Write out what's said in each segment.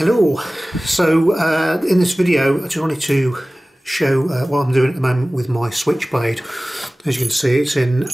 Hello, so uh, in this video I just wanted to show uh, what I'm doing at the moment with my switchblade. As you can see it's in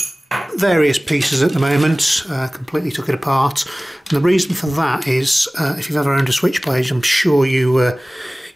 various pieces at the moment, uh, completely took it apart and the reason for that is uh, if you've ever owned a switchblade I'm sure you uh,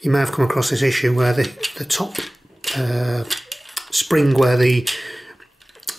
you may have come across this issue where the, the top uh, spring where the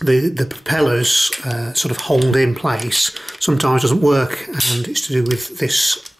the, the propellers sort of hold in place sometimes doesn't work and it's to do with this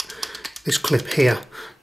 this clip here.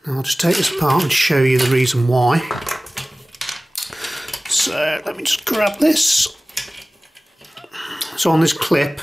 Now I'll just take this apart and show you the reason why. So let me just grab this. So on this clip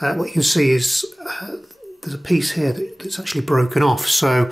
uh, what you can see is uh, there's a piece here that's actually broken off so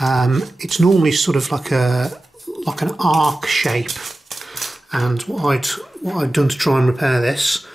um, it's normally sort of like a like an arc shape and what I'd what I'd done to try and repair this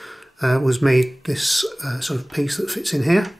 uh, was made this uh, sort of piece that fits in here.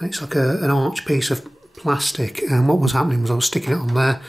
It's like a, an arch piece of plastic and what was happening was I was sticking it on there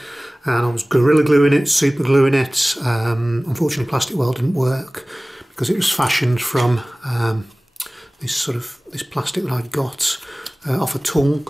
and I was gorilla gluing it, super gluing it. Um, unfortunately plastic weld didn't work because it was fashioned from um, this sort of this plastic that I'd got uh, off a tool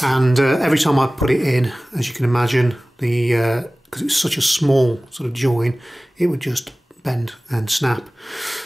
and uh, every time I put it in as you can imagine the because uh, it's such a small sort of join it would just bend and snap.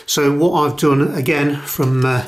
So what I've done again from uh,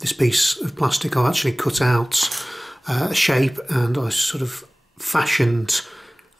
this piece of plastic I've actually cut out uh, shape and I sort of fashioned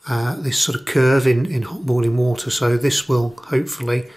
uh, this sort of curve in, in hot boiling water. So this will hopefully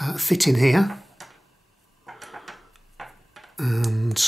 uh, fit in here. And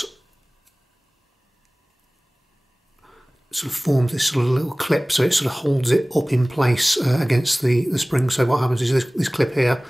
sort of forms this sort of little clip so it sort of holds it up in place uh, against the, the spring. So what happens is this, this clip here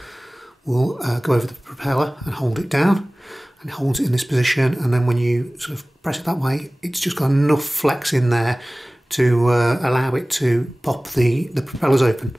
will uh, go over the propeller and hold it down and it holds it in this position and then when you sort of press it that way it's just got enough flex in there to uh, allow it to pop the, the propellers open.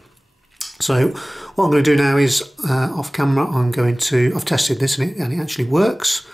So what I'm going to do now is uh, off camera I'm going to, I've tested this and it, and it actually works.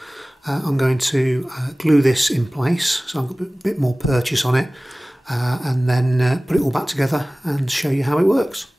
Uh, I'm going to uh, glue this in place so I've got a bit more purchase on it uh, and then uh, put it all back together and show you how it works.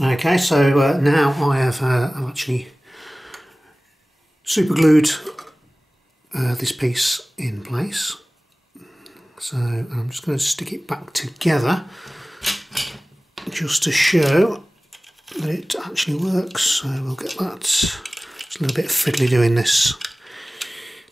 Okay, so now I have I've actually super glued uh, this piece in place. So I'm just going to stick it back together just to show that it actually works. So we'll get that it's a little bit fiddly doing this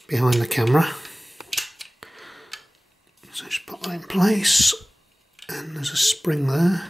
behind the camera. So just put that in place and there's a spring there.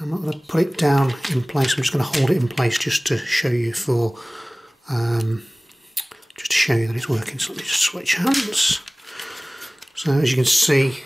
I'm not going to put it down in place, I'm just going to hold it in place just to show you for um, just to show you that it's working. So let me just switch hands. So as you can see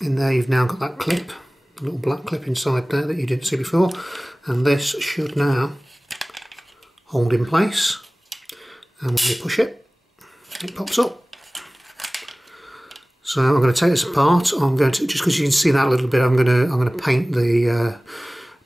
in there you've now got that clip, a little black clip inside there that you didn't see before and this should now hold in place and when you push it it pops up so I'm going to take this apart I'm going to just because you can see that a little bit I'm going to I'm going to paint the uh,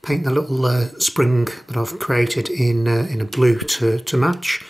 paint the little uh, spring that I've created in uh, in a blue to, to match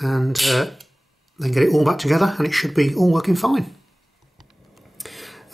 and uh, then get it all back together and it should be all working fine.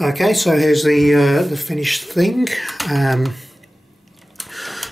Okay so here's the uh, the finished thing. Um,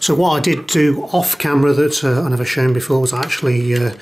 so what I did do off camera that uh, I never shown before was I actually uh,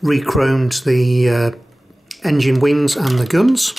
re-chromed the uh, engine wings and the guns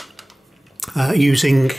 using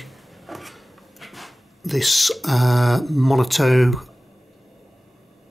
this uh, Molotow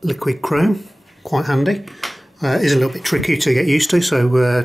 liquid chrome, quite handy. Uh, is a little bit tricky to get used to, so uh,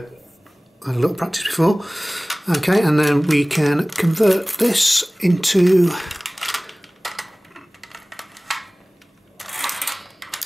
I had a little practice before. Okay, and then we can convert this into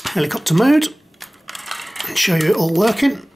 helicopter mode and show you it all working.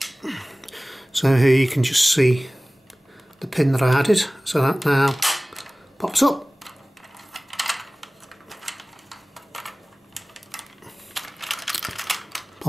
So here you can just see the pin that I added, so that now pops up.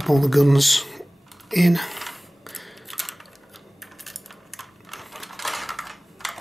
All the guns in.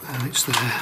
And it's there,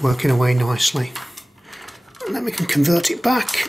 working away nicely. And then we can convert it back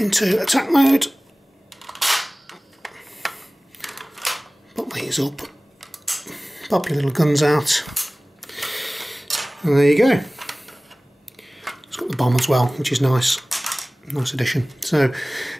into attack mode. Pop these up, pop your little guns out, and there you go. The bomb as well, which is nice. nice addition. So,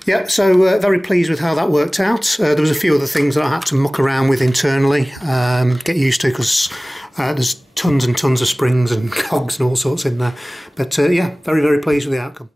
yeah, so uh, very pleased with how that worked out. Uh, there was a few other things that I had to muck around with internally, um, get used to because uh, there's tons and tons of springs and cogs and all sorts in there. But uh, yeah, very very pleased with the outcome.